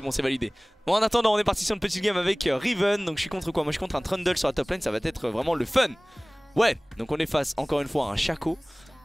bon, c'est validé. Bon, en attendant, on est parti sur une petite game avec euh, Riven. Donc, je suis contre quoi? Moi, je suis contre un Trundle sur la top lane. Ça va être vraiment le fun. Ouais, donc on est face encore une fois à un Chaco.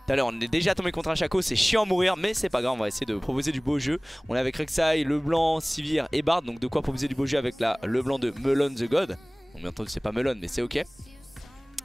Tout à l'heure, on est déjà tombé contre un Chaco. C'est chiant à mourir, mais c'est pas grave. On va essayer de proposer du beau jeu. On est avec Rek'Sai, Leblanc, Sivir et Bard. Donc, de quoi proposer du beau jeu avec la Leblanc de Melon the God? Bon, bien entendu, c'est pas Melon, mais c'est ok.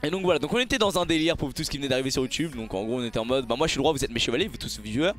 Et donc voilà, donc on était dans un délire pour tout ce qui venait d'arriver sur YouTube. Donc en gros on était en mode, bah moi je suis le roi, vous êtes mes chevaliers, vous tous viewers.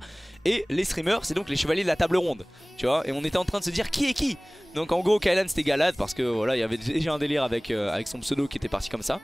Et les streamers, c'est donc les chevaliers de la table ronde Tu vois, et on était en train de se dire qui est qui? Donc en gros Kylan c'était Galad parce que voilà, il y avait déjà un délire avec, euh, avec son pseudo qui était parti comme ça.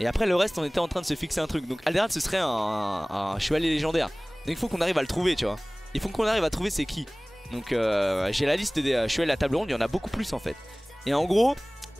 Et après le reste on était en train de se fixer un truc. Donc Alderan ce serait un, chevalier légendaire. Donc il faut qu'on arrive à le trouver tu vois. Il faut qu'on arrive à trouver c'est qui. Donc euh, j'ai la liste des euh, chevaliers de la table ronde, il y en a beaucoup plus en fait. Et en gros,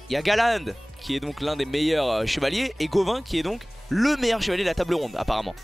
il y a Galand qui est donc l'un des meilleurs euh, chevaliers, et Gauvin qui est donc le meilleur chevalier de la table ronde apparemment.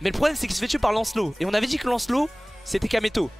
Mais le problème c'est qu'il se fait tuer par Lancelot, et on avait dit que Lancelot c'était Kameto.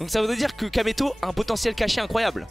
Donc ça veut dire que Kameto a un potentiel caché incroyable.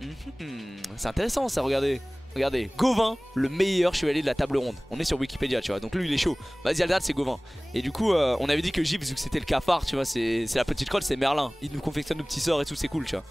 Mhm. c'est intéressant ça, regardez. Regardez, Gauvin, le meilleur chevalier de la table ronde. On est sur Wikipédia, tu vois. Donc lui, il est chaud. Vas-y, Aldad, c'est Gauvin. Et du coup, euh, on avait dit que Gibbs, vu que c'était le cafard, tu vois, c'est la petite crotte, c'est Merlin. Il nous confectionne nos petits sorts et tout, c'est cool, tu vois.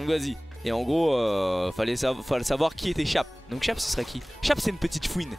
Donc vas-y. Et en gros, euh, fallait, savoir qui était Chap. Donc Chap, ce serait qui? Chap, c'est une petite fouine.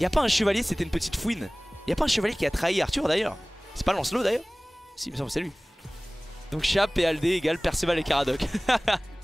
Y a pas un chevalier, c'était une petite fouine. Y a pas un chevalier qui a trahi Arthur d'ailleurs. C'est pas Lancelot d'ailleurs? Si, semble c'est lui. Donc Chap et Aldé égale Perceval et Caradoc.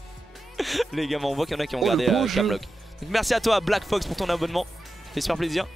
Les gars, on voit qu'il y en a qui ont oh, regardé euh, Donc merci à toi Black Fox pour ton abonnement. Fait super plaisir.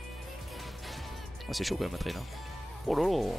Oh, c'est chaud quand même train. Hein. Oh lolo,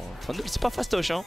c'est pas fastoche hein.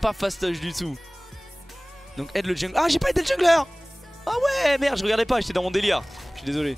Pas fastoche du tout. Donc aide le jungler. Ah j'ai pas aidé le jungler. Ah ouais merde je regardais pas j'étais dans mon délire. Je suis désolé.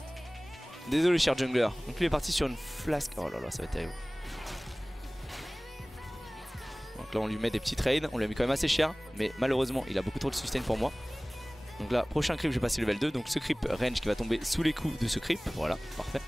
Désolé cher jungler. Donc lui est parti sur une flasque. Oh là là ça va être terrible. Donc là on lui met des petits trades On lui a mis quand même assez cher Mais malheureusement il a beaucoup trop de sustain pour moi. Donc là prochain creep je vais passer level 2 Donc ce creep range qui va tomber sous les coups de ce creep. Voilà parfait.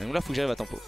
Et donc là faut que j'arrive à tempo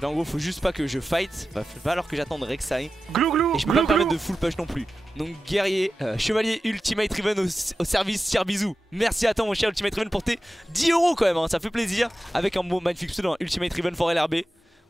Là en gros faut juste pas que je fight. Va falloir que j'attende Rek'Sai glou, glou, Et je peux pas me permettre de full push non plus. Donc guerrier, euh, chevalier ultimate Riven au, service cher bisous Merci à toi mon cher ultimate Riven pour tes 10 euros quand même hein, Ça fait plaisir. Avec un beau magnifique pseudo ultimate Riven for LRB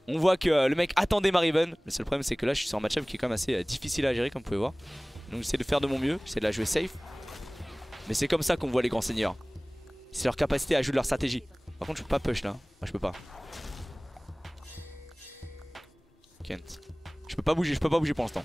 On voit que euh, le mec attendait ma Riven. Le seul problème c'est que là je suis sur un match-up qui est quand même assez euh, difficile à gérer comme vous pouvez voir. Donc j'essaie de faire de mon mieux, j'essaie de la jouer safe. Mais c'est comme ça qu'on voit les grands seigneurs. C'est leur capacité à jouer de leur stratégie. Par contre je peux pas push là, ah, je peux pas Je peux pas bouger, je peux pas bouger pour l'instant.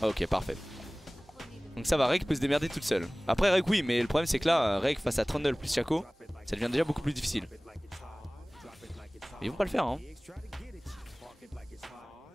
Ah, ok, parfait. Donc ça va, Rek peut se démerder toute seule. Après Rek oui, mais le problème c'est que là, Rek face à Trundle plus Chaco, ça devient déjà beaucoup plus difficile. Mais ils vont pas le faire hein.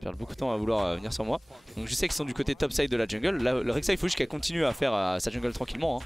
Perdre beaucoup de temps à vouloir euh, venir sur moi. Donc je sais qu'ils sont du côté top side de la jungle. Là, le Rek'Sai il faut juste qu'elle continue à faire euh, sa jungle tranquillement. Hein.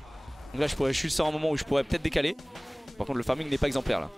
Donc là je pourrais, je suis sur un moment où je pourrais peut-être décaler. Par contre le farming n'est pas exemplaire là.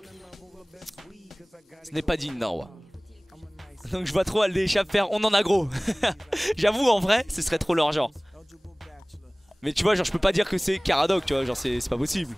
Ce n'est pas digne d'un roi. Donc je vois trop Aldé échappe faire on en a gros. J'avoue en vrai ce serait trop leur genre. Mais tu vois genre je peux pas dire que c'est Caradoc tu vois genre c'est pas possible.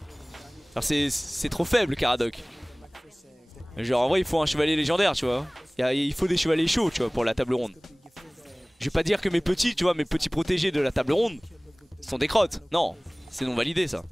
C'est trop faible Caradoc. Genre en vrai il faut un chevalier légendaire tu vois. Il faut des chevaliers chauds tu vois pour la table ronde. Je vais pas dire que mes petits tu vois mes petits protégés de la table ronde sont des crottes. Non c'est non validé ça.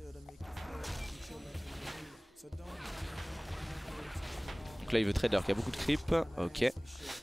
Là il veut trader y a beaucoup de creep. Ok.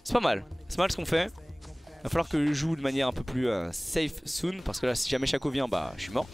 C'est pas mal. C'est mal ce qu'on fait. Il va falloir que je joue de manière un peu plus euh, safe soon. Parce que là si jamais Chaco vient bah je suis mort.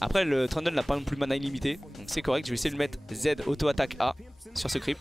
Après le Trundle n'a pas non plus mana illimité. Donc c'est correct. Je vais essayer de mettre Z auto attaque A sur ce creep.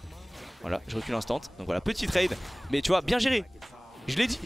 Voilà je recule instant. Donc voilà petit trade. Mais tu vois bien géré. Je l'ai dit.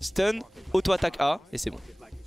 Stun, auto attaque A et c'est bon.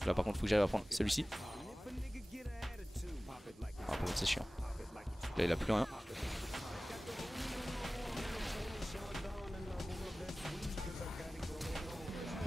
Là par contre faut que j'arrive à prendre celui-ci. Ah par contre c'est chiant. Là il a plus rien.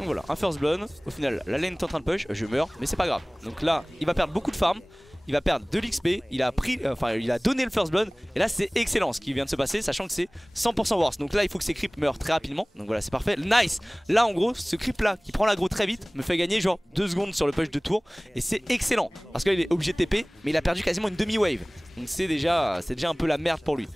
Donc voilà, un first blood. Au final, la lane est en train de push. Je meurs, mais c'est pas grave. Donc là, il va perdre beaucoup de farm. Il va perdre de l'XP, il a pris, euh, enfin il a donné le first blood Et là c'est excellent ce qui vient de se passer Sachant que c'est 100% worse Donc là il faut que ces creeps meurent très rapidement Donc voilà c'est parfait, nice Là en gros ce creep là qui prend l'aggro très vite Me fait gagner genre 2 secondes sur le push de tour Et c'est excellent Parce qu'il est obligé de TP Mais il a perdu quasiment une demi-wave Donc c'est déjà, déjà un peu la merde pour lui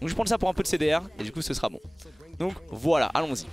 Donc je vais ça pour un peu de CDR Et du coup ce sera bon Donc voilà allons-y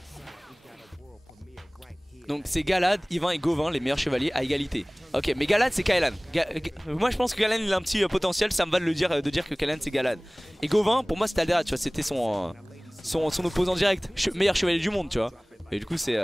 donc c'est Galad, Yvain et Gauvin les meilleurs chevaliers à égalité Ok mais Galad c'est Kaelan Moi je pense que Kaelan il a un petit euh, potentiel Ça me va de, le dire, euh, de dire que Kaelan c'est Galad Et Gauvin pour moi c'était Alderat tu vois C'était son, euh, son, opposant direct Meilleur chevalier du monde tu vois Et du coup c'est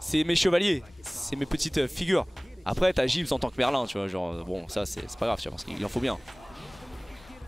c'est mes chevaliers, c'est mes petites figures. Après t'as Gibbs en tant que Merlin tu vois genre bon ça c'est pas grave tu vois parce qu'il en faut bien.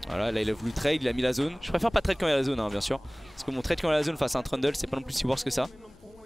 Voilà là il a voulu trade, il a mis la zone. Je préfère pas trade quand il y a la zone hein, bien sûr. Parce que mon trade quand il y a la zone face à un Trundle c'est pas non plus si worse que ça.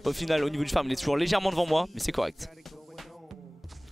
Au final au niveau du farm il est toujours légèrement devant moi mais c'est correct.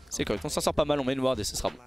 C'est correct, on s'en sort pas mal, on met une ward et ce sera bon.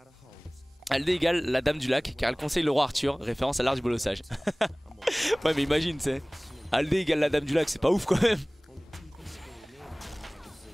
Aldé égale la dame du lac car elle conseille le roi Arthur, référence à l'art du bolossage. ouais mais imagine c'est Aldé égale la dame du lac, c'est pas ouf quand même.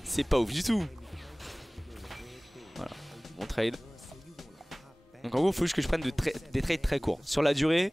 C'est pas ouf du tout. Voilà, bon trade. Donc en gros, faut juste que je prenne des trades très courts. Sur la durée,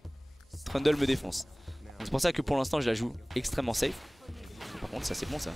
Trundle me défonce. C'est pour ça que pour l'instant, je la joue extrêmement safe. Par contre, ça c'est bon ça.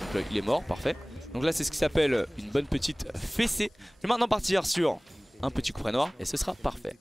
Donc là, il est mort, parfait. Donc là, c'est ce qui s'appelle une bonne petite fessée. Je vais maintenant partir sur un petit couperet noir et ce sera parfait.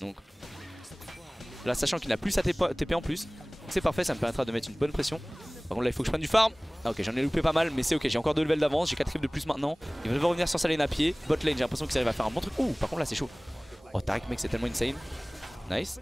Donc là, sachant qu'il n'a plus sa TP en plus, c'est parfait, ça me permettra de mettre une bonne pression. Par contre là il faut que je prenne du farm ah, Ok j'en ai loupé pas mal mais c'est ok j'ai encore deux levels d'avance J'ai 4 kills de plus maintenant Il va devoir revenir sur sa lane à pied Bot lane j'ai l'impression qu'il arrive à faire un bon truc Ouh par contre là c'est chaud Oh Tarek mec c'est tellement insane Nice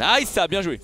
Nice ça bien joué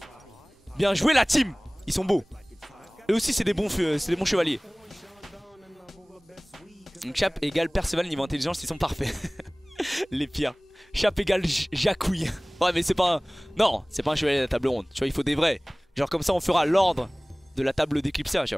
Bien joué la team Ils sont beaux Eux aussi c'est des bons des bons chevaliers Donc Chap égale Perceval niveau intelligence ils sont parfaits Les pires Chap égale Jacouille Ouais mais c'est pas un... Non c'est pas un chevalier de la table ronde Tu vois il faut des vrais Genre comme ça on fera l'ordre de la table d'éclipsage.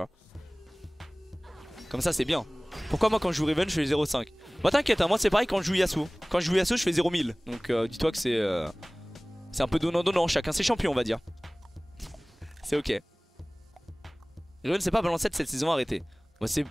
Comme ça c'est bien. Pourquoi moi quand je joue Riven je fais 0,5 Bah t'inquiète, hein, moi c'est pareil quand je joue Yasuo. Quand je joue Yasuo je fais 0,1000. Donc euh, dis-toi que c'est euh, c'est un peu donnant-donnant, chacun ses champions on va dire. C'est ok. Riven c'est pas balance cette saison arrêtée. Moi c'est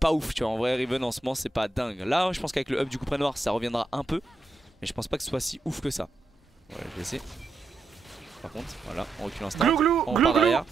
pas ouf tu vois, en vrai Riven en ce moment c'est pas dingue. Là je pense qu'avec le up du coup noir ça reviendra un peu. Mais je pense pas que ce soit si ouf que ça. Ouais je vais essayer. Par contre, voilà, on recule instant. on part derrière.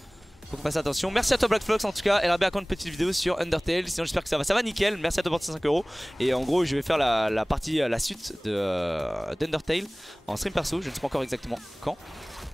Faut qu'on fasse attention. Merci à toi Blackflux en tout cas. Elle a bien une petite vidéo sur Undertale. Sinon j'espère que ça va. Ça va nickel. Merci à toi pour tes 5 euros. Et en gros je vais faire la, partie, la suite euh, d'Undertale en stream perso. Je ne sais pas encore exactement quand.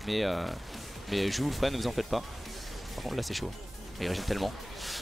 Mais, euh, mais je vous le ferai, ne vous en faites pas. Par contre là c'est chaud. Il régène tellement.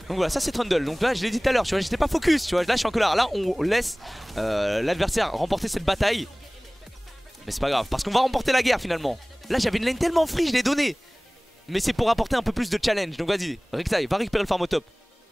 Donc voilà, ça c'est Trundle. Donc là, je l'ai dit tout à l'heure, tu vois, j'étais pas focus, tu vois. Là, je suis en colère. Là, on laisse euh, l'adversaire remporter cette bataille. Mais c'est pas grave, parce qu'on va remporter la guerre finalement. Là, j'avais une lane tellement free, je l'ai donné. Mais c'est pour apporter un peu plus de challenge. Donc vas-y, Rek'Sai, va récupérer le farm au top.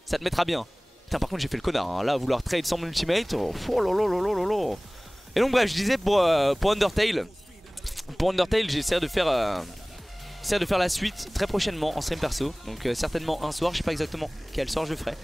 Ça te mettra bien. Putain, par contre, j'ai fait le connard. Hein. Là, vouloir trade sans mon ultimate. Oh, oh Et donc, bref, je disais pour, euh, pour Undertale. Pour Undertale, j'essaie de faire. Euh, de faire la suite très prochainement en stream perso. Donc, euh, certainement un soir. Je sais pas exactement quel soir je ferai.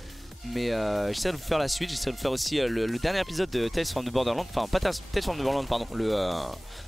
Mais euh, j'essaie de vous faire la suite, j'essaie de vous faire aussi euh, le, dernier épisode de Tales from the Borderland, enfin pas Tales from the Borderland pardon, le euh,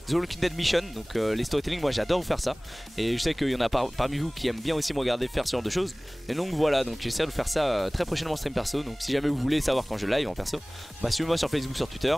The Walking Dead Mission, donc les storytelling moi j'adore vous faire ça. Et je sais qu'il y en a parmi vous qui aiment bien aussi me regarder faire ce genre de choses. Et donc voilà. Donc j'essaie de vous faire ça très prochainement en stream perso. Donc si jamais vous voulez savoir quand je live en perso bah suivez-moi sur Facebook sur Twitter.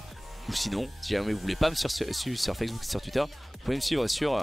Ou sinon si jamais vous voulez pas me suivre sur, Facebook sur Twitter vous pouvez me suivre sur,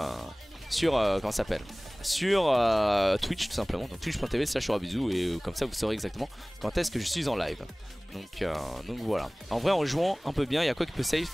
sur comment ça s'appelle? Sur euh, Twitch tout simplement. Donc twitch.tv slash bisous et euh, comme ça vous saurez exactement quand est-ce que je suis en live. Donc, euh, donc voilà. En vrai en jouant un peu bien il y a quoi qui peut safe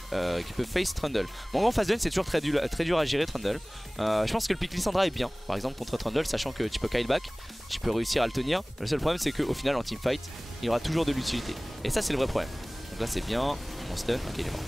qui peut face Trundle? Bon en phase 2 c'est toujours très, très dur à gérer Trundle. Je pense que le pick Lissandra est bien par exemple contre Trundle sachant que tu peux kyle back tu peux réussir à le tenir. Le seul problème c'est qu'au final en teamfight il y aura toujours de l'utilité. Et ça c'est le vrai problème. Donc là c'est bien. Mon stun. Ok il est mort.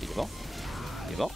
Il est mort. Il est mort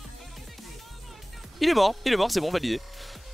il est mort, il est mort, c'est bon, validé.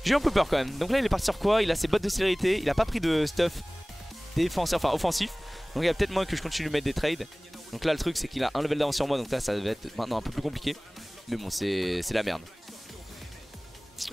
J'ai un peu peur quand même. Donc là il est parti sur quoi? Il a ses bottes de célérité. Il a pas pris de stuff défenseur, enfin offensif. Donc il y a peut-être moins que je continue de mettre des trades. Donc là le truc c'est qu'il a un level d'avance sur moi. Donc là ça va être maintenant un peu plus compliqué. Mais bon c'est la merde.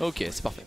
Ok c'est parfait.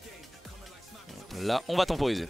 là on va temporiser.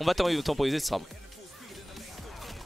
On va temporiser ce sera bon.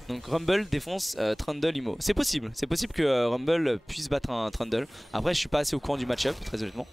Donc Rumble défonce euh, Trundle Imo. C'est possible, c'est possible que euh, Rumble puisse battre un Trundle. Après je suis pas assez au courant du match-up très honnêtement.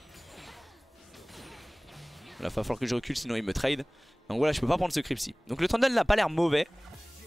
Il va falloir que je recule, sinon il me trade. Donc voilà, je peux pas prendre ce Cripsy. Donc le Trundle n'a pas l'air mauvais.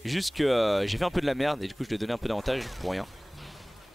Juste que euh, j'ai fait un peu de la merde et du coup je lui ai donné un peu d'avantage pour rien.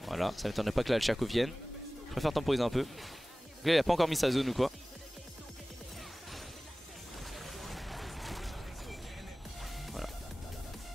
Voilà, ça m'étonnerait pas que la Chaco vienne. Je préfère temporiser un peu. Donc là, il a pas encore mis sa zone ou quoi. Voilà.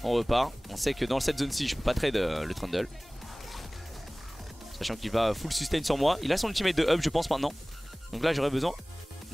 On repart. On sait que dans cette zone-ci, je peux pas trade euh, le Trundle. Sachant qu'il va full sustain sur moi. Il a son ultimate de hub, je pense, maintenant. Donc là, j'aurais besoin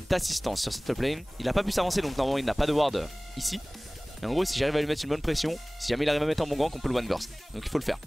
d'assistance sur cette top lane. Il n'a pas pu s'avancer donc normalement il n'a pas de ward ici. Mais en gros si j'arrive à lui mettre une bonne pression, si jamais il arrive à mettre en bon gang on peut le one burst. Donc il faut le faire.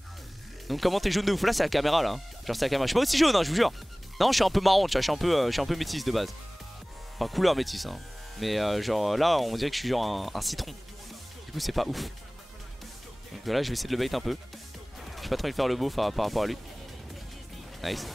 Donc comment t'es jaune de ouf? Là c'est la caméra là. Hein. Genre c'est la caméra. Je suis pas aussi jaune hein, je vous jure. Non je suis un peu marron tu vois, je suis un peu, euh, suis un métisse de base. Enfin couleur métisse hein. Mais euh, genre là on dirait que je suis genre un, citron. Du coup c'est pas ouf. Donc là je vais essayer de le bait un peu. Je vais pas trop envie de faire le beau par rapport à lui. Nice.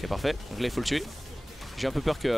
Ok parfait, donc là il faut le tuer. J'ai un peu peur que,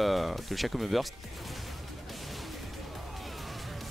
que le Chaco me burst.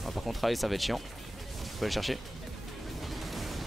Ah, par contre, ça va être chiant. On peut aller chercher.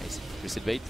Nice. Je vais essayer de bait.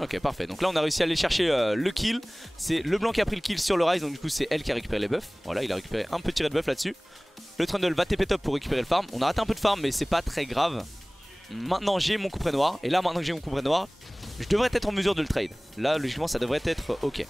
Ok parfait donc là on a réussi à aller chercher euh, le kill C'est le blanc qui a pris le kill sur le Rise donc du coup c'est elle qui a récupéré les buffs Voilà il a récupéré un petit red buff là-dessus Le Trundle va TP top pour récupérer le farm On a raté un peu de farm mais c'est pas très grave Maintenant j'ai mon couperet noir. Et là maintenant que j'ai mon couperet noir Je devrais être en mesure de le trade. Là logiquement ça devrait être ok.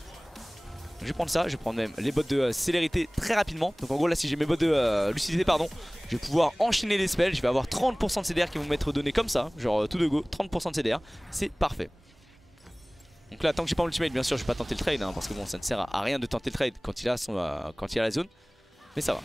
Je vais prendre ça, je vais prendre même les bottes de euh, célérité très rapidement. Donc en gros là si j'ai mes bottes de euh, lucidité pardon Je vais pouvoir enchaîner les spells. Je vais avoir 30% de CDR qui vont m'être donnés comme ça. Genre tout de go, 30% de CDR C'est parfait. Donc là, tant que j'ai pas ultimate, bien sûr, je vais pas tenter le trade. Hein, parce que bon, ça ne sert à rien de tenter le trade quand il a, euh, quand il a la zone. Mais ça va.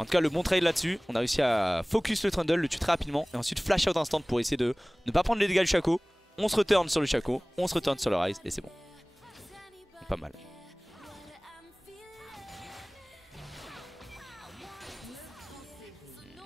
En tout cas, le bon trade là-dessus. On a réussi à focus le Trundle, le tuer très rapidement. Et ensuite, flash out instant pour essayer de ne pas prendre les dégâts du Chaco. On se return sur le Chaco. On se return sur le Rise. Et c'est bon. pas mal.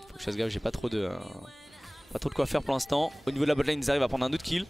Faut que je fasse gaffe, j'ai pas trop de. Euh, pas trop de quoi faire pour l'instant. Au niveau de la botlane, ils arrivent à prendre un autre kill.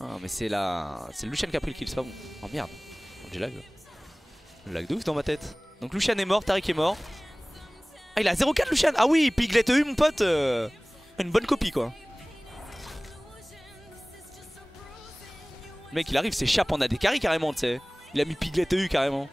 Ah mais c'est la... C'est Lucian qui a pris le kill, c'est pas bon. Oh merde. Oh, j'ai lag. Lag de dans ma tête. Donc Lucian est mort, Tariq est mort. Ah il a 0-4 Lucian Ah oui, Piglet EU mon pote euh, Une bonne copie quoi. Le mec il arrive, c'est Chap en AD carry carrément tu sais. Il a mis Piglet EU carrément.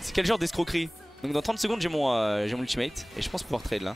C'est quel genre d'escroquerie? Donc dans 30 secondes j'ai mon, euh, mon ultimate et je pense pouvoir trade là.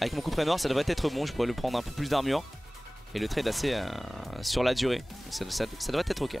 Avec mon coup près noir ça devrait être bon, je pourrais le prendre un peu plus d'armure. Et le trade assez euh, sur la durée. Ça, devrait être ok.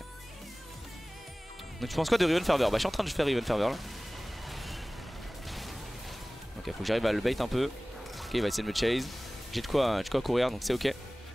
Donc tu penses quoi de Riven Fervor Bah je suis en train de faire Riven Fervor là. Ok faut que j'arrive à le bait un peu. Ok il va essayer de me chase. J'ai de quoi, quoi courir donc c'est ok.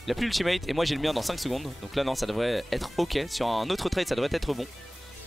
Il a plus l'ultimate et moi j'ai le mien dans 5 secondes. Donc là non ça devrait être ok. Sur un autre trade ça devrait être bon.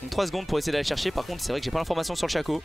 Donc 3 secondes pour essayer d'aller chercher. Par contre c'est vrai que j'ai pas l'information sur le Chaco.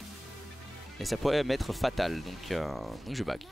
Et ça pourrait m'être fatal. Donc, euh, donc je back.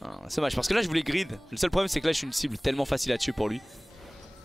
Ah, c'est dommage parce que là je voulais grid. Le seul problème c'est que là je suis une cible tellement facile à tuer pour lui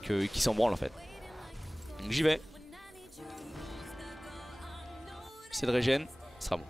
qu'il s'en branle en fait. Donc j'y vais. C'est de régène, ce sera bon.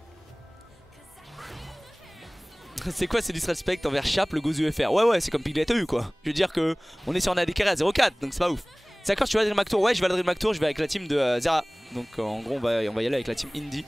c'est quoi ces disrespect envers Chap le Gozu FR Ouais ouais c'est comme Piglet eu quoi. Je veux dire que on est sur un AD carré à 0,4 donc c'est pas ouf. C'est d'accord tu vas drill tour Ouais je vais drill tour je vais avec la team de euh, Zera. Donc euh, en gros on va, on va y aller avec la team Indie.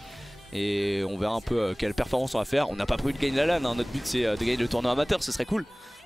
Et on verra un peu euh, quelle performance on va faire. On n'a pas prévu de gagner la LAN, hein. notre but c'est de gagner le tournoi amateur, ce serait cool.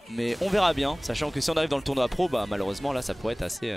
Mais on verra bien, sachant que si on arrive dans le tournoi pro, bah malheureusement là ça pourrait être assez,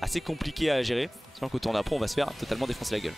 assez compliqué à gérer. Sachant qu'au tournoi pro on va se faire totalement défoncer la gueule.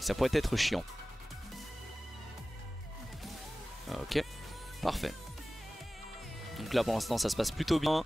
Ça pourrait être chiant. Ok, parfait. Donc là pour l'instant ça se passe plutôt bien.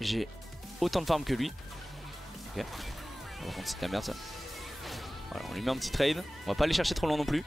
J'ai autant de farm que lui. Ok. Par contre c'est la merde ça on lui met un petit trade. On va pas aller chercher trop loin non plus.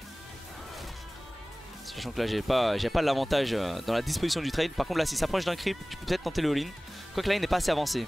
Sachant que là j'ai pas, pas l'avantage euh, dans la disposition du trade. Par contre là s'il s'approche d'un creep, je peux peut-être tenter le all-in. Quoique là il n'est pas assez avancé.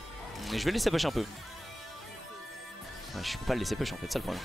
Mais je vais le laisser push un peu. je peux pas le laisser push en fait, ça le problème.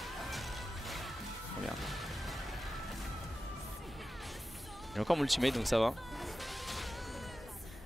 J'ai encore mon ultimate donc ça va.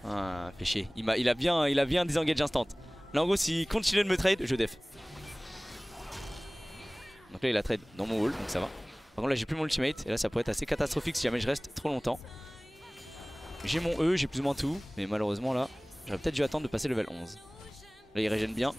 Ah. Il, a, il, a bien, il a bien instant. Là en gros s'il continue de me trade, je def. Donc là il a trade dans mon wall donc ça va. Par contre là j'ai plus mon ultimate et là ça pourrait être assez catastrophique si jamais je reste trop longtemps. J'ai mon E, j'ai plus ou moins tout, mais malheureusement là j'aurais peut-être dû attendre de passer level 11. Là il régène bien.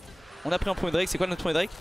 On a pris un point Drake, c'est quoi notre point Drake?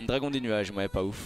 Dragon des nuages, ouais pas ouf.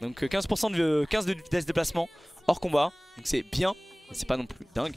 Donc 15% euh, de 15 de vitesse déplacement hors combat, donc c'est bien, c'est pas non plus dingue.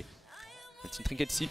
Une petite trinket ici.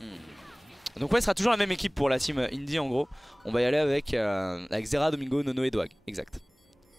Hmm. Donc ouais, ce sera toujours la même équipe pour la team Indie en gros. On va y aller avec, euh, avec Zera, Domingo, Nono et Dwag. Exact.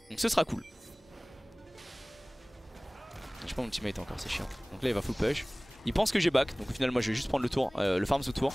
Donc ce sera cool. J'ai pas mon teammate encore, c'est chiant. Donc là il va full push. Il pense que j'ai back, donc au final moi je vais juste prendre le tour, euh, le farm sous tour.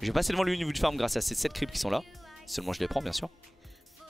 Je vais passer devant lui au niveau du farm grâce à ces 7 creeps qui sont là. Seulement je les prends bien sûr.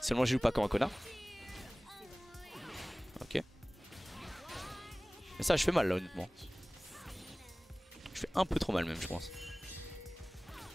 Seulement je joue pas comme un connard. Ok. Mais ça je fais mal là honnêtement. Je fais un peu trop mal même je pense.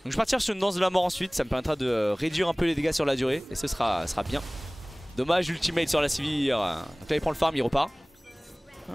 Donc je vais partir sur une danse de la mort ensuite, ça me permettra de euh, réduire un peu les dégâts sur la durée et ce sera, sera bien. Dommage, ultimate sur la civire. Donc là il prend le farm, il repart. Je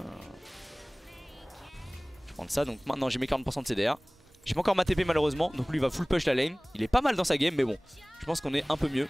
vais prendre ça, donc maintenant j'ai mes 40% de CDR. J'ai pas encore ma TP malheureusement, donc lui il va full push la lane. Il est pas mal dans sa game, mais bon, je pense qu'on est un peu mieux.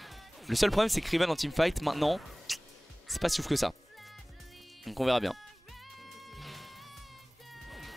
Le seul problème c'est que Riven en teamfight maintenant, c'est pas si ouf que ça. Donc on verra bien.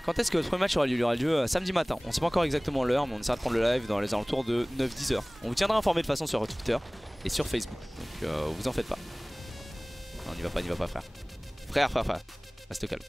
Quand est-ce que votre premier match aura lieu? Il aura lieu euh, samedi matin. On sait pas encore exactement l'heure, mais on essaiera de prendre le live dans les alentours de 9-10 heures. On vous tiendra informé de toute façon sur Twitter et sur Facebook. Donc euh, vous en faites pas. Non, n'y va pas, n'y va pas, frère. Frère, frère, frère. Reste calme.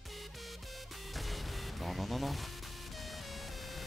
Non, non, non, non.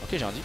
Ok, j'ai rien dit.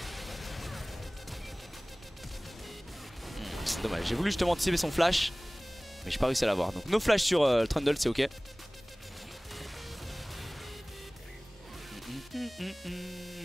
Hmm, c'est dommage. J'ai voulu justement anticiper son flash, mais j'ai pas réussi à l'avoir. Donc, nos flash sur euh, le Trundle, c'est ok.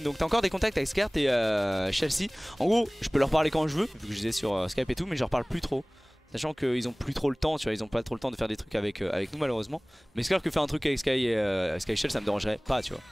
Donc t'as encore des contacts avec Skart et euh, Chelsea. En gros, je peux leur parler quand je veux, vu que je disais sur euh, Skype et tout, mais je leur parle plus trop. Sachant qu'ils ont plus trop le temps, tu vois, ils ont pas trop le temps de faire des trucs avec, euh, nous malheureusement. Mais c'est que faire un truc avec Sky et Sky Shell, ça me dérangerait pas, tu vois.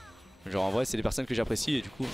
Genre en vrai, c'est des personnes que j'apprécie et du coup,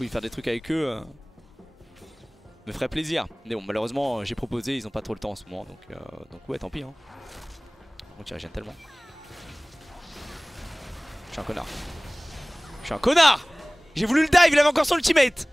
oui, faire des trucs avec eux me ferait plaisir. Mais bon, malheureusement, j'ai proposé, ils ont pas trop le temps en ce moment, donc, donc ouais, tant pis. Hein. On tire tellement. Je suis un connard. Je suis un connard. J'ai voulu le dive, il avait encore son ultimate.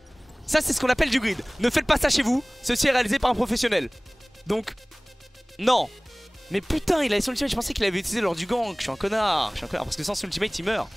Ça c'est ce qu'on appelle du grid. Ne faites pas ça chez vous, ceci est réalisé par un professionnel. Donc, non. Mais putain, il avait son ultimate, je pensais qu'il avait utilisé lors du gang. Je suis un connard, je suis un connard, parce que sans son ultimate il meurt.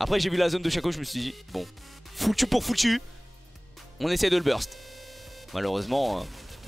Après j'ai vu la zone de Chaco, je me suis dit, bon, foutu pour foutu, on essaie de le burst. Malheureusement, euh,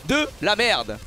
de la merde.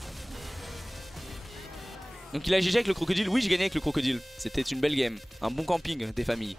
Donc il a GG avec le crocodile, oui j'ai gagné avec le crocodile. C'était une belle game, un bon camping des familles.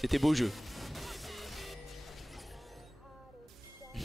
C'était beau jeu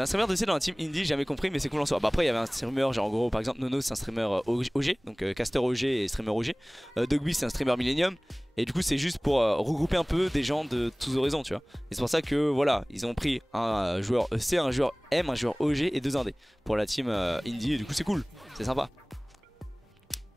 un streamer de dans la team indie, jamais compris, mais c'est cool en soi. Bah après, il y avait un streamer, genre en gros, par exemple, Nono, c'est un streamer euh, OG, donc euh, Caster OG et streamer OG. Euh, Dogby, c'est un streamer Millennium. Et du coup, c'est juste pour regrouper un peu des gens de tous horizons, tu vois. Et c'est pour ça que voilà, ils ont pris un joueur EC, un joueur M, un joueur OG et deux indés pour la team indie. Et du coup, c'est cool, c'est sympa.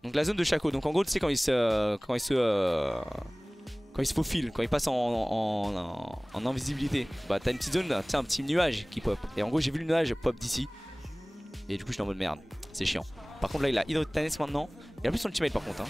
Donc la zone de Chaco, donc en gros, tu sais. Quand il se quand il se faufile, quand il passe en, invisibilité, bah t'as une petite zone, t'as un petit nuage qui pop. Et en gros j'ai vu le nuage pop d'ici. Et du coup j'étais en mode merde, c'est chiant. Par contre là il a Hydro maintenant. Il a plus son ultimate par contre. Hein.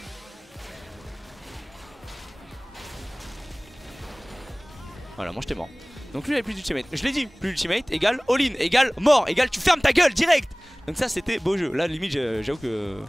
Voilà, moi j'étais mort. Donc lui il avait plus d'ultimate. Je l'ai dit, plus d'ultimate égale all-in, égale mort, égale tu fermes ta gueule direct. Donc ça c'était beau jeu. Là limite j'avoue que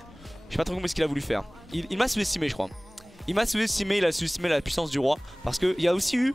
je sais pas trop comment ce qu'il a voulu faire. Il, il m'a sous-estimé je crois. Il m'a sous-estimé, il a sous-estimé la puissance du roi. Parce qu'il y a aussi eu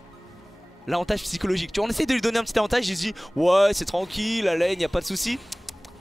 l'avantage psychologique. Tu vois, on essaie de lui donner un petit avantage. Il se dit, ouais, c'est tranquille, la lane, y a pas de souci.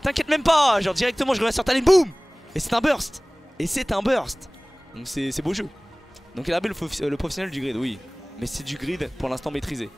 T'inquiète même pas, genre directement, je reviens sur ta lane, boum Et c'est un burst. Et c'est un burst. Donc c'est beau jeu. Donc il a appelé le, professionnel du grid, oui. Mais c'est du grid pour l'instant maîtrisé.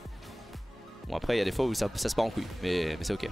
Bon, après, il y a des fois où ça, se part en couille. Mais c'est ok.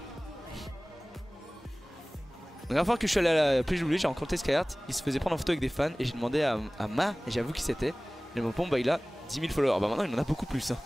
La dernière fois que je suis allé à la PGW, j'ai rencontré Skyheart, il se faisait prendre en photo avec des fans et j'ai demandé à, Ma, j'avoue qui c'était. Et mon pompe, bah, il a 10 000 followers. Bah maintenant il en a beaucoup plus. Hein.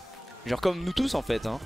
Genre comme nous tous en fait. Hein.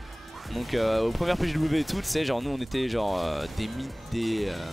Donc euh, aux premières PGW et tout, tu sais, genre nous on était genre euh, des, des, euh,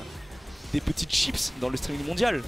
des petites chips dans le streaming mondial.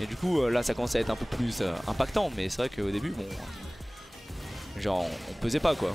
Et du coup là ça commence à être un peu plus impactant, mais c'est vrai qu'au début, bon, genre on pesait pas quoi.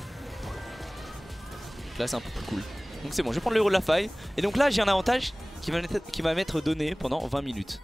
là c'est un peu plus cool. Donc c'est bon, je vais prendre le héros de la faille. Et donc là j'ai un avantage qui va m'être donné pendant 20 minutes.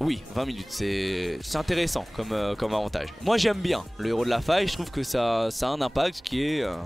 Oui, 20 minutes, c'est intéressant comme, euh, comme avantage. Moi j'aime bien le héros de la faille, je trouve que ça, a un impact qui est, euh,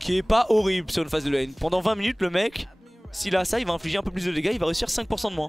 qui est pas horrible sur une phase de lane. Pendant 20 minutes, le mec, s'il a ça, il va infliger un peu plus de dégâts, il va réussir 5% de moins.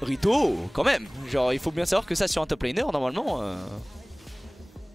Rito, quand même, genre il faut bien savoir que ça sur un top laner, normalement, euh,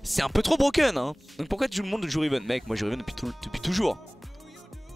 c'est un peu trop broken. Hein. Donc pourquoi tout le monde joue Riven? Mec, moi je joue Riven depuis, depuis toujours.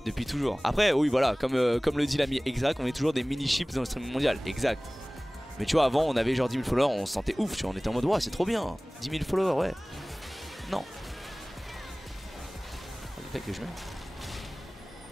Depuis toujours. Après, oui, voilà, comme, euh, comme le dit l'ami exact, on est toujours des mini-chips dans le streaming mondial. Exact. Mais tu vois, avant, on avait genre 10 000 followers, on se sentait ouf, tu vois, on était en mode, ouais, c'est trop bien. 10 000 followers, ouais. Non. Le que je mets.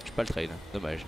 Je pas le trade, dommage.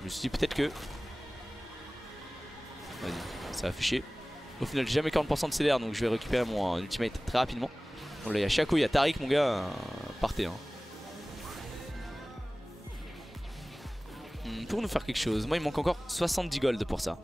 Je me suis dit peut-être que. Vas-y, ça va fait Au final, j'ai jamais 40% de CDR, donc je vais récupérer mon ultimate très rapidement. Bon, là, il y a Shaco, il y a Tariq, mon gars. Euh, partez, hein. Pour nous faire quelque chose. Moi, il manque encore 70 gold pour ça.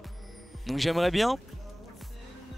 Donc j'aimerais bien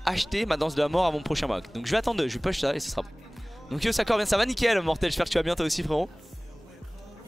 acheter ma danse de la mort à mon prochain mag. Donc je vais attendre, je vais push ça et ce sera bon. Donc yo, ça bien, ça va nickel, mortel. J'espère que tu vas bien toi aussi, frérot.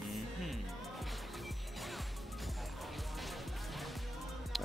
Mhm.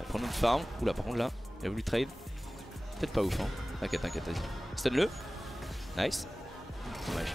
Prends-nous une farm. Oula, par contre là, il a voulu trade. Peut-être pas ouf, hein. T'inquiète, t'inquiète, vas-y. Stun-le. Nice. Dommage.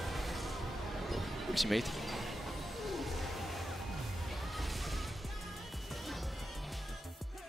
ultimate.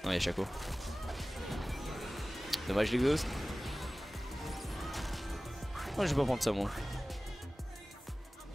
Non, il y a Chaco. Dommage l'exhaust. Oh, je vais pas prendre ça moi.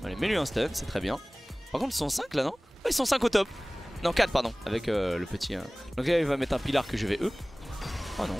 Allez, mets-lui un stun, c'est très bien. Par contre, ils sont 5 là, non? Oh, Ils sont 5 au top. Non, 4, pardon, avec euh, le petit. Euh. Donc là, il va mettre un pilar que je vais E. Oh non.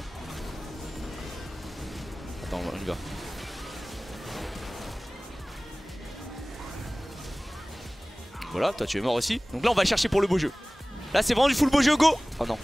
Attends, on y va. Voilà, toi tu es mort aussi. Donc là, on va chercher pour le beau jeu. Là, c'est vraiment du full beau jeu, go Oh non.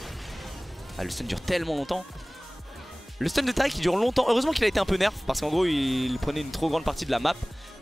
Ah, le stun dure tellement longtemps. Le stun de Taric il dure longtemps. Heureusement qu'il a été un peu nerf parce qu'en gros il prenait une trop grande partie de la map.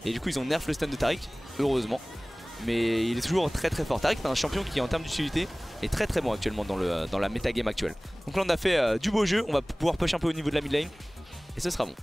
Et du coup ils ont nerf le stun de Taric. Heureusement. Mais il est toujours très très fort. Taric c'est un champion qui en termes d'utilité est très très bon actuellement dans, le, dans la metagame actuelle. Donc là on a fait euh, du beau jeu. On va pouvoir push un peu au niveau de la mid lane. Et ce sera bon.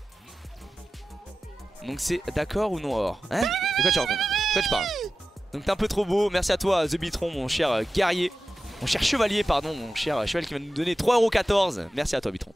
Donc c'est d'accord ou non or Hein? De quoi tu racontes De quoi tu parles Donc t'es un peu trop beau. Merci à toi The Bitron mon cher euh, guerrier. Mon cher chevalier pardon. Mon cher cheval qui va nous donner 3,14€. Merci à toi Bitron.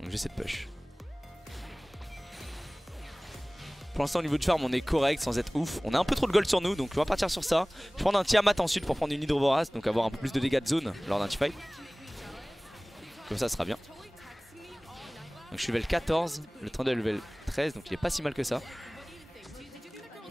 Donc j'ai cette push. Pour l'instant au niveau de farm on est correct sans être ouf. On a un peu trop de gold sur nous donc on va partir sur ça. Je vais prendre un Tiamat ensuite pour prendre une Hydrovorace donc avoir un peu plus de dégâts de zone lors d'un fight. Comme ça, ça sera bien. Donc je suis level 14, le Trundle level 13 donc il est pas si mal que ça.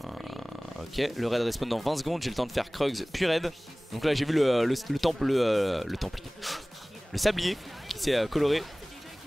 Euh, ok, le raid respawn dans 20 secondes, j'ai le temps de faire Krugs puis raid. Donc là j'ai vu le, le, temple, le, le temple, le sablier qui s'est euh, coloré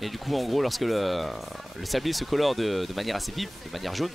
et du coup en gros lorsque le, sablier se colore de, manière assez vive, de manière jaune,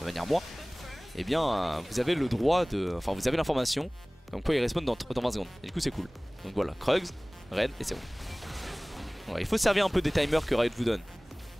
de manière moi, et eh bien vous avez le droit de... Enfin vous avez l'information comme quoi il respawn dans, 20 secondes. Et du coup c'est cool. Donc voilà, Krugs, Red et c'est bon. il faut servir un peu des timers que Riot vous donne.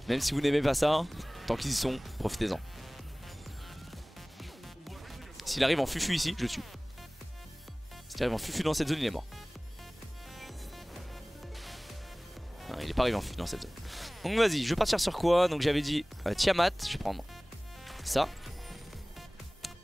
Même si vous n'aimez pas ça, tant qu'ils y sont, profitez-en. S'il arrive en fufu ici, je le tue. S'il arrive en fufu dans cette zone, il est mort. il est pas arrivé en fuite dans cette zone. Donc vas-y, je vais partir sur quoi? Donc j'avais dit euh, Tiamat, je vais prendre ça.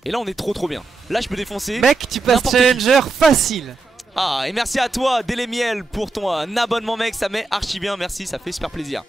Et là on est trop trop bien. Là je peux défoncer. Mec, tu passes challenger facile. Ah, et merci à toi, Délémiel, pour ton euh, abonnement, mec. Ça met archi bien, merci, ça fait super plaisir.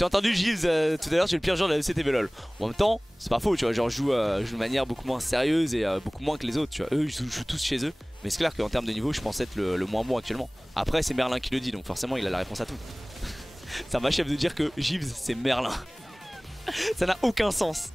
As entendu Gilles euh, tout à l'heure, es le pire joueur de la ECTV LOL. En même temps, c'est pas faux, tu vois. Genre, je joue, euh, de manière beaucoup moins sérieuse et euh, beaucoup moins que les autres, tu vois. Eux, je joue, tous chez eux. Mais c'est clair qu'en termes de niveau, je pense être le, moins bon actuellement. Après, c'est Merlin qui le dit, donc forcément, il a la réponse à tout. Ça m'achève de dire que Gibbs, c'est Merlin. Ça n'a aucun sens.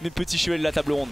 Mes petits chevaliers de la table ronde.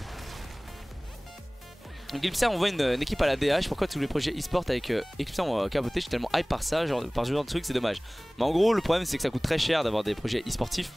Donc on voit une, équipe à la DH. Pourquoi tous les projets e-sport avec euh, ont euh, capoté Je suis tellement hype par ça, genre, par ce genre de truc, c'est dommage. Mais en gros, le problème c'est que ça coûte très cher d'avoir des projets e-sportifs.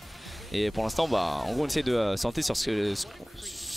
Et pour l'instant, bah, en gros, on essaie de euh, sur ce,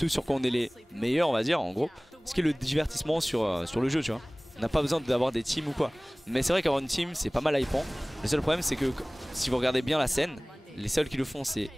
sur quoi on est les meilleurs, on va dire, en gros. Ce qui est le divertissement sur, euh, sur le jeu, tu vois. On n'a pas besoin d'avoir des teams ou quoi. Mais c'est vrai qu'avoir une team, c'est pas mal hypant. Le seul problème, c'est que si vous regardez bien la scène, les seuls qui le font, c'est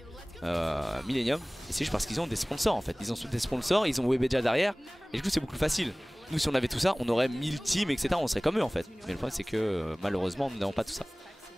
euh, Millennium. Et c'est juste parce qu'ils ont des sponsors en fait. Ils ont des sponsors, ils ont Webedia derrière. Et du coup, c'est beaucoup plus facile. Nous, si on avait tout ça, on aurait 1000 teams, etc. On serait comme eux en fait. Mais le problème, c'est que euh, malheureusement, nous n'avons pas tout ça.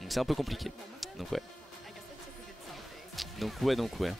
Donc c'est un peu compliqué. Donc ouais. Donc ouais, donc ouais.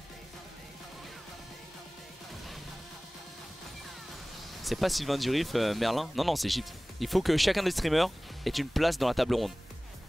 C'est pas Sylvain Durif, euh, Merlin. Non, non, c'est Gypt. Il faut que chacun des streamers ait une place dans la table ronde.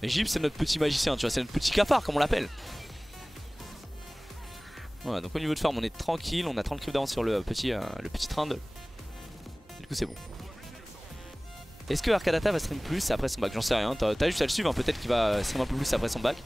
Gypt, c'est notre petit magicien, tu vois. C'est notre petit cafard, comme on l'appelle. Voilà, donc au niveau de farm, on est tranquille. On a 30 creeps d'avance sur le petit, euh, le petit. Du coup, c'est bon. Est-ce que Arcadata va stream plus après son bac? J'en sais rien. T'as juste à le suivre. Hein. Peut-être qu'il va stream un peu plus après son bac.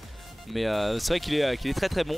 Mais euh, c'est vrai qu'il est, euh, est très très bon.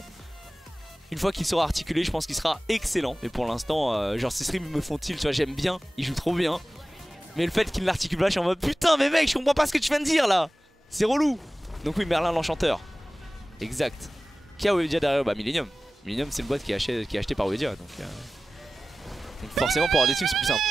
Une fois qu'il sera articulé, je pense qu'il sera excellent. Mais pour l'instant, genre ces streams me font-ils, tu vois, j'aime bien. Il joue trop bien. Mais le fait qu'il l'articule pas, je suis en mode putain, mais mec, je comprends pas ce que tu viens de dire là. C'est relou. Donc oui, Merlin l'enchanteur. Exact. Qui a déjà derrière Bah, Millennium. Millennium c'est une boîte qui est achetée, par Wedia donc, euh, donc, forcément pour avoir des teams c'est plus simple.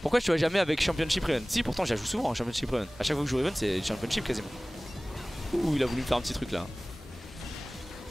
Pourquoi je joues jamais avec Championship Riven Si pourtant j'ajoute souvent en Championship Riven. A chaque fois que je joue Riven c'est Championship quasiment. Ouh il a voulu me faire un petit truc là.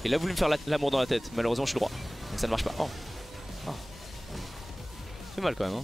Il a voulu me faire l'amour dans la tête. Malheureusement je suis droit. Donc ça ne marche pas. Oh. oh. C'est mal quand même. Hein.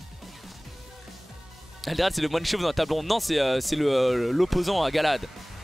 C'est le moine chauve dans la table. Non c'est euh, euh, l'opposant à Galad.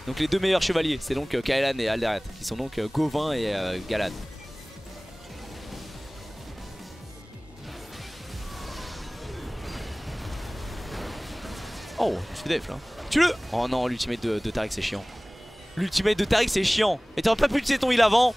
Donc les deux meilleurs chevaliers. C'est donc Kaelan et Alderad. Qui sont donc Gauvin et Galad. Oh, je suis def là. Tue-le Oh non, l'ultimate de, de Tarek c'est chiant. L'ultimate de Tariq c'est chiant. Et t'aurais pas pu utiliser ton heal avant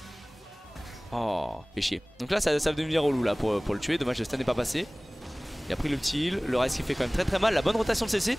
Oh, fait chier. Donc là ça, ça va devenir relou là pour, pour le tuer. Dommage le stun n'est pas passé. Il a pris le petit heal. Le reste qui fait quand même très très mal. La bonne rotation de CC.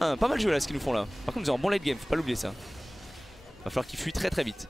Ah, pas mal joué là ce qu'ils nous font là. Par contre ils ont un bon late game, faut pas l'oublier ça. Va falloir qu'il fuit très très vite.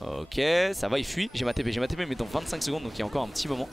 Ok, ça va, il fuit. J'ai ma TP, j'ai ma TP mais dans 25 secondes donc il y a encore un petit moment.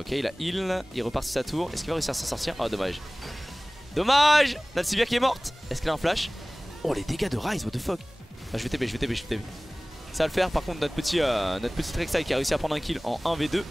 Ok, il a heal, il repart sur sa tour. Est-ce qu'il va réussir à s'en sortir? Oh, dommage. Dommage Natsivir qui est morte. Est-ce qu'elle a un flash? Oh, les dégâts de Rise, what the fuck? Ah, Je vais TP, je vais TP, je vais TP. Ça va le faire. Par contre, notre petit, euh, notre petit Rek'Sai qui a réussi à prendre un kill en 1v2.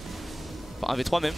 Enfin, 1v3 même.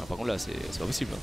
Ah, par contre, là, c'est pas possible. hein.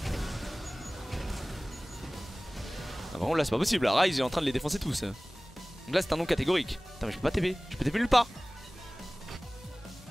Ah, par contre, là, c'est pas possible. Là, Rise est en train de les défoncer tous. Donc là, c'est un nom catégorique. Attends, mais je peux pas TP. Je peux TP nulle part.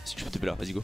Si, je peux TP là. Vas-y, go.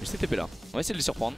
Je sais TP là. On va essayer de les surprendre.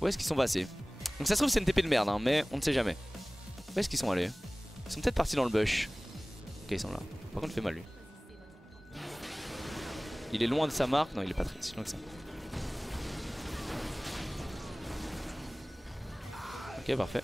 Où est-ce qu'ils sont passés? Donc ça se trouve c'est une TP de merde hein, mais on ne sait jamais. Où est-ce qu'ils sont allés? Ils sont peut-être partis dans le bush. Ok ils sont là. Par contre il fait mal lui. Il est loin de sa marque. Non il est pas très loin que ça. Ok parfait.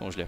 Bon je l'ai.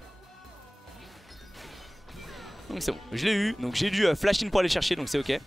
Donc c'est bon, je l'ai eu, donc j'ai dû euh, flash in pour aller chercher, donc c'est ok.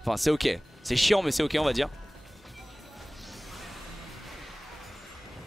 Enfin c'est ok, c'est chiant mais c'est ok on va dire.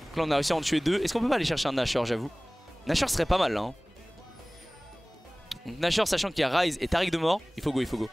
Donc là on a réussi à en tuer deux. Est-ce qu'on peut pas aller chercher un Nashor j'avoue? Nashor serait pas mal là. Hein. Donc Nashor sachant qu'il y a Rise et Tariq de mort, il faut go, il faut go.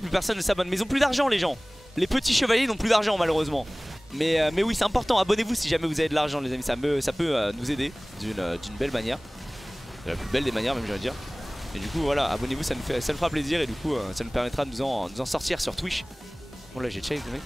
Plus personne ne s'abonne. Mais ils ont plus d'argent les gens. Les petits chevaliers n'ont plus d'argent malheureusement. Mais, euh, mais oui c'est important, abonnez-vous si jamais vous avez de l'argent les amis. Ça, me, ça peut euh, nous aider d'une euh, belle manière. La plus belle des manières même j'allais dire. Et du coup voilà, abonnez-vous ça, nous fait, ça nous fera plaisir. Et du coup ça nous permettra de nous en, nous en sortir sur Twitch. Bon là j'ai chase le mec.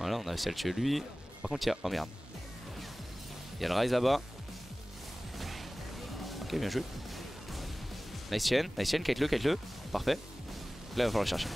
Voilà on a réussi à le tuer lui. Par contre il y a... Oh merde. Il y a le Rise là-bas. Ok bien joué Nice chain, nice chain, kite-le, kite-le Parfait. Là, il va falloir le chercher.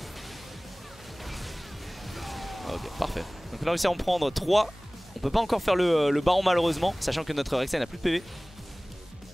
Ok, parfait. Donc on a réussi à en prendre 3. On peut pas encore faire le, le baron malheureusement, sachant que notre Rek'Sai n'a plus de PV.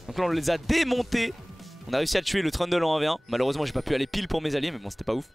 Donc là, on les a démontés. On a réussi à tuer le Trundle en 1v1. Malheureusement, j'ai pas pu aller pile pour mes alliés, mais bon, c'était pas ouf.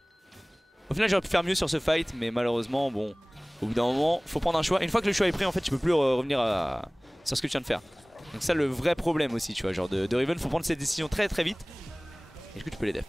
Au final, j'aurais pu faire mieux sur ce fight, mais malheureusement, bon, au bout d'un moment, faut prendre un choix. Une fois que le choix est pris, en fait, tu peux plus revenir à... sur ce que tu viens de faire. Donc ça, le vrai problème aussi, tu vois, genre de, Riven, faut prendre ses décisions très très vite. Et du coup, tu peux les def.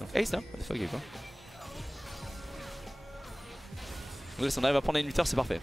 Donc Ace là What the quoi Donc là si on arrive à prendre un inhibiteur c'est parfait.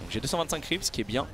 Donc j'ai 225 creeps ce qui est bien.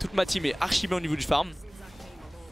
Toute ma team est archi bien au niveau du farm.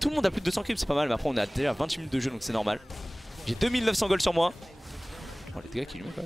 Tout le monde a plus de 200 creeps c'est pas mal Mais après on a déjà 28 minutes de jeu donc c'est normal. J'ai 2900 gold sur moi. Oh les dégâts qu'il lui met quand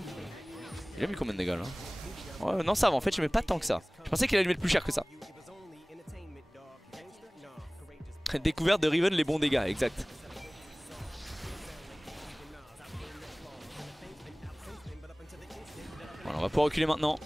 même mis combien de dégâts là. Non ça va en fait je mets pas tant que ça Je pensais qu'il allait mettre plus cher que ça Découverte de Riven les bons dégâts exact Voilà, on va pouvoir reculer maintenant.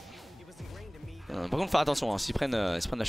Euh, par contre, faire attention, hein, s'ils prennent, euh, prennent.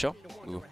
Go.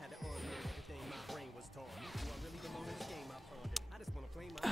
Ah.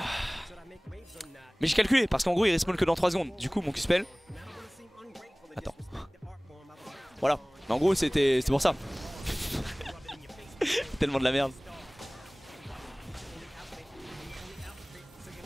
Mais j'ai calculé parce qu'en gros il respawn que dans 3 secondes. Du coup, mon Q-spell. Attends. Voilà. Mais en gros, c'était pour ça. Tellement de la merde.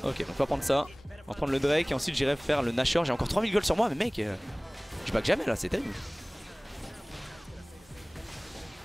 Ok, donc on va prendre ça. On va prendre le Drake et ensuite j'irai faire le Nashor. J'ai encore 3000 gold sur moi, mais mec. Euh... Je back jamais là, c'est terrible.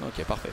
Ok, parfait.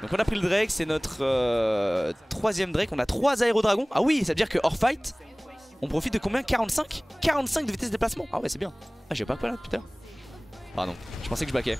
Donc on a pris le Drake, c'est notre euh, troisième Drake. On a trois aérodragons. Ah oui, ça veut dire que hors fight, on profite de combien? 45 45 de vitesse de déplacement? Ah ouais, c'est bien. Ah, j'ai pas quoi là, putain. Pardon, je pensais que je backais.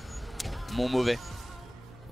Mon mauvais.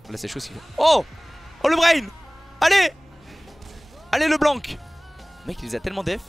Là, c'est chaud ce qu'il fait. Oh Oh le brain Allez Allez le blanc Mec, il les a tellement def.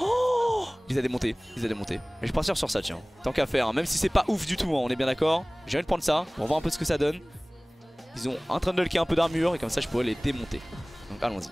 Oh Il les a démontés, il les a démontés. Mais je suis sur ça, tiens. Tant qu'à faire, hein. même si c'est pas ouf du tout, hein, on est bien d'accord. J'ai envie de prendre ça pour voir un peu ce que ça donne. Ils ont un Trundle qui a un peu d'armure et comme ça je pourrais les démonter. Donc allons-y.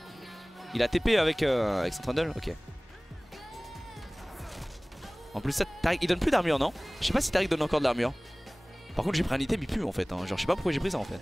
Il a TP avec, euh, avec son Trundle Ok. En plus ça, Tariq, il donne plus d'armure non? Je sais pas si Tariq donne encore de l'armure. Par contre j'ai pris un item il pue en fait. Hein. Genre je sais pas pourquoi j'ai pris ça en fait.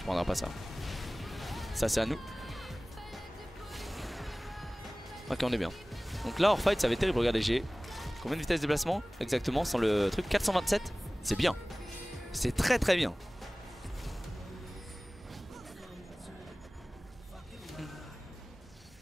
Je prendrai pas ça. Ça c'est à nous. Ok on est bien. Donc là hors fight ça va être terrible, regardez j'ai combien de vitesse de déplacement exactement sans le truc 427 C'est bien. C'est très très bien.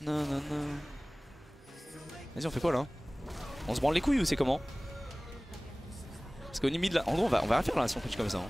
Non non non. Vas-y on fait quoi là? On se branle les couilles ou c'est comment Parce qu'au mid là, en gros on va, on va rien faire là si on continue comme ça. hein.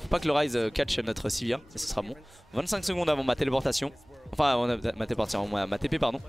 Faut pas que le Rise euh, catch notre Sivir, et ce sera bon. 25 secondes avant ma téléportation. Enfin on a ma téléportation, ma, ma TP pardon.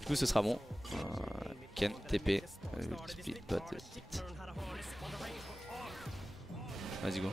Du coup ce sera bon. Euh, Ken, TP, euh. Vas-y go.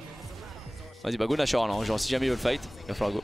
Vas-y bah go Nashor là, hein. genre si jamais il veut le fight, il va falloir go.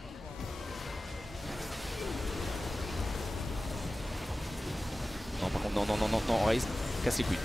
Non non non non non Raze casse les couilles.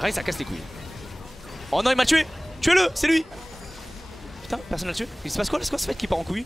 Raze ça casse les couilles. Oh non il m'a tué Tuez-le C'est lui Putain personne l'a tué Il se passe quoi C'est quoi ce fight qui part en couille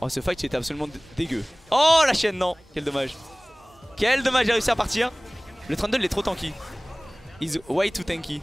Oh ce fight était absolument dé- dégueu. Oh la chaîne non Quel dommage. Quel dommage j'ai réussi à partir. Le Trundle il est trop tanky. He's way too tanky.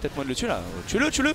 Peut-être moins de le tuer là. Tuez-le, tuez-le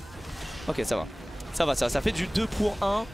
Ok ça va. Ça va, ça va. Ça fait du 2 pour 1.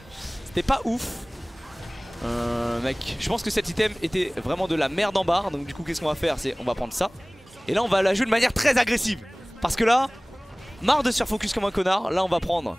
C'était pas ouf. Euh, mec, je pense que cet item était vraiment de la merde en barre. Donc du coup qu'est-ce qu'on va faire? C'est on va prendre ça. Et là on va la jouer de manière très agressive. Parce que là, marre de se faire focus comme un connard. Là on va prendre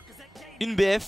une BF,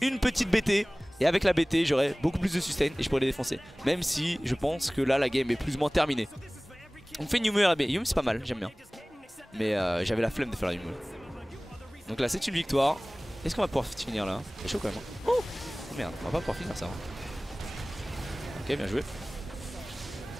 une petite BT. Et avec la BT j'aurai beaucoup plus de sustain et je pourrais les défoncer. Même si je pense que là la game est plus ou moins terminée. On fait Yumu RB. Yumu c'est pas mal, j'aime bien. Mais euh, j'avais la flemme de faire la Yumu. Donc là c'est une victoire. Est-ce qu'on va pouvoir finir là? C'est chaud quand même. hein. Oh merde, on va pas pouvoir finir ça. hein. Ok, bien joué.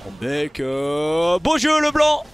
Oh mec, euh... beau jeu le blanc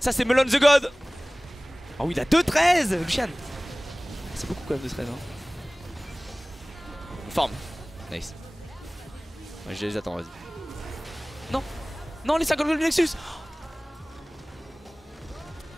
Ça c'est Melon the God Ah oui, il a 2-13 Lucian C'est beaucoup quand même 2-13 hein. On forme. Nice. Ouais, je les attends, vas-y. Non Non, les 50 gold du Nexus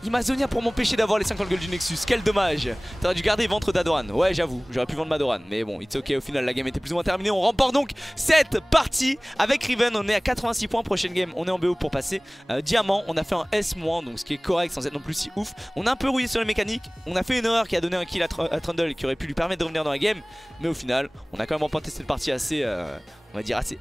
Il m'a zonia pour m'empêcher d'avoir les 50 gold du Nexus, quel dommage. T'aurais dû garder ventre d'Adoran, ouais j'avoue, j'aurais pu vendre Madoran Mais bon, it's ok, au final la game était plus ou moins terminée. On remporte donc cette partie avec Riven. On est à 86 points, prochaine game on est en BO pour passer euh, Diamant, on a fait un S- donc ce qui est correct sans être non plus si ouf. On a un peu rouillé sur les mécaniques, on a fait une erreur qui a donné un kill à Trundle Qui aurait pu lui permettre de revenir dans la game. Mais au final, on a quand même remporté cette partie assez... euh, on va dire assez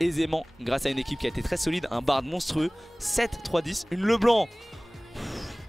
aisément grâce à une équipe qui a été très solide, un bard monstrueux, 7-3-10, une Leblanc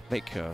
Mec, euh,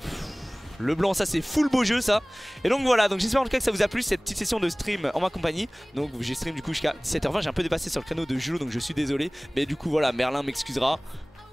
le blanc ça c'est full beau jeu ça. Et donc voilà. Donc j'espère en tout cas que ça vous a plu cette petite session de stream en ma compagnie. Donc j'ai stream du coup jusqu'à 17h20 J'ai un peu dépassé sur le créneau de Julo donc je suis désolé. Mais du coup voilà Merlin m'excusera.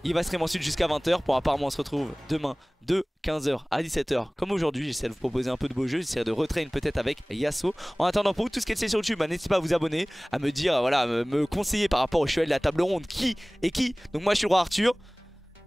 Il va stream ensuite jusqu'à 20h pour apparemment on se retrouve demain de 15h à 17h comme aujourd'hui J'essaie de vous proposer un peu de beaux jeux, j'essaie de retrain peut-être avec Yasuo En attendant pour tout ce qui est sur YouTube, bah, n'hésitez pas à vous abonner À me dire, voilà, me conseiller par rapport au cheval de la table ronde. Qui et qui? Donc moi je suis le roi Arthur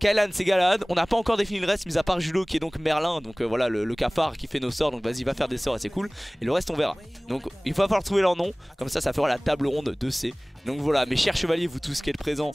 Kailan c'est Galad, on n'a pas encore défini le reste mis à part Julo qui est donc Merlin. Donc euh, voilà le, cafard qui fait nos sorts. Donc vas-y va faire des sorts et c'est cool. Et le reste on verra. Donc il va falloir trouver leur nom. Comme ça ça fera la table ronde de C. Donc voilà mes chers chevaliers vous tous qui êtes présents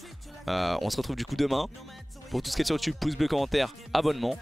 euh, on se retrouve du coup demain. Pour tout ce qui est sur YouTube pouce bleu commentaire abonnement.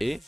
Et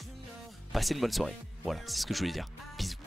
passez une bonne soirée. Voilà c'est ce que je voulais dire. Bisous